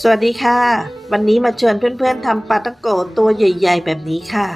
สวัสดีค่ะ วันนี้มาชวนเพื่อนๆทำปลาท่องโกตัวใหญ่ ๆ แบบนี้ค่ะ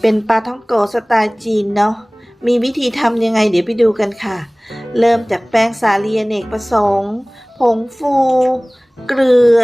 เป็นปลาท่องโกสไตล์จีนเนาะมีวิธีทำยังไงเดี๋ยวไปดูกันค่ะ เริ่มจากแป้งสาลีอเนกประสงค์ผงฟู เกลือ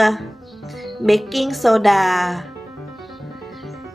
เบกกิ้งโซดา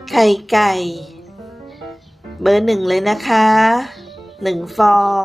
ไข่ไก่ เบอร์หนึ่งเลยนะคะหนึ่งฟอง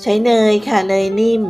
ใช้เนยค่ะเนยนิ่ม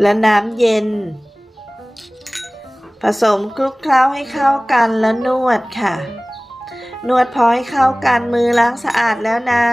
และน้ำเย็น ผสมคลุกเคล้าให้เข้ากันแล้วนวดค่ะ นวดพอให้เข้ากันมือล้างสะอาดแล้วนะ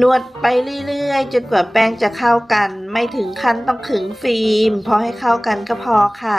นวดไปเรื่อยๆ จนกว่าแป้งจะเข้ากัน ไม่ถึงขั้นต้องขึงฟิล์มพอให้เข้ากันก็พอค่ะ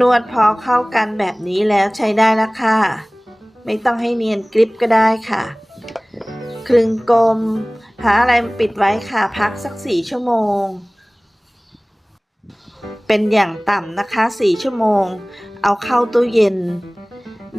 นวดพอเข้ากันแบบนี้แล้วใช้ได้แล้วค่ะ ไม่ต้องให้เนียนกริบก็ได้ค่ะ คลึงกลม หาอะไรปิดไว้ค่ะพักสักสี่ชั่วโมง เป็นอย่างต่ำนะคะสี่ชั่วโมง เอาเข้าตู้เย็น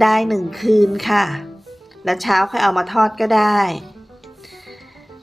ได้หนึ่งคืนค่ะ แล้วเช้าค่อยเอามาทอดก็ได้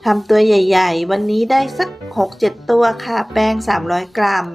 ทำตัวใหญ่ ๆ วันนี้ได้สัก 6-7 ตัวค่ะ แป้ง 300 กรัม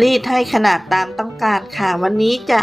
รีดให้ขนาดตามต้องการค่ะ วันนี้จะ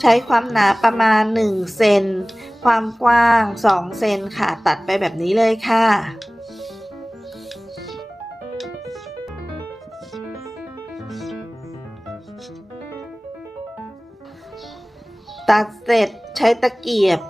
ใช้ความหนาประมาณ 1 เซน ความกว้าง 2 เซนค่ะ ตัดไปแบบนี้เลยค่ะตัดเสร็จใช้ตะเกียบ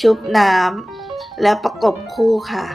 ชุบน้ำแล้วประกบคู่ค่ะ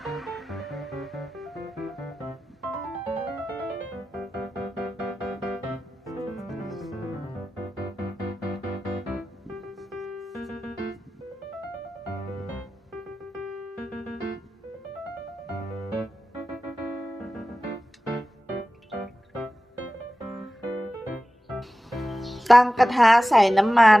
ตั้งกระทะใส่น้ำมัน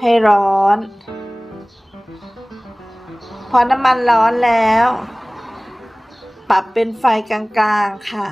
ให้ร้อน พอน้ำมันร้อนแล้ว ปรับเป็นไฟกลางๆค่ะ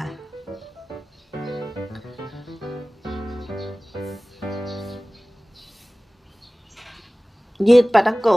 ยืดปลาตังโก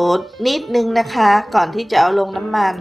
นิดนึงนะคะ ก่อนที่จะเอาลงน้ำมัน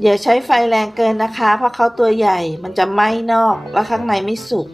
อย่าใช้ไฟแรงเกินนะคะ เพราะเขาตัวใหญ่มันจะไหม้นอกและข้างในไม่สุก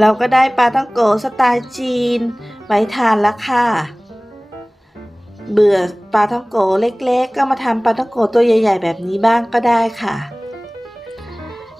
เราก็ได้ปลาท่องโกสไตล์จีนไว้ทานแล้วค่ะ เบื่อปลาท่องโกเล็กๆ ก็มาทำปลาท่องโกตัวใหญ่ ๆ แบบนี้บ้างก็ได้ค่ะ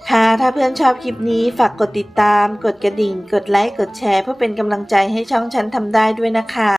ค่ะถ้าเพื่อนชอบคลิปนี้ฝากกดติดตาม กดกระดิ่ง กดไลค์ กดแชร์ เพื่อเป็นกำลังใจให้ช่องฉันทำได้ด้วยนะคะ